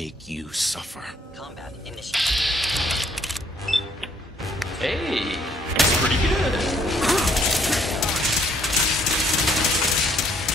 make you suffer. Combat initiated. Hey.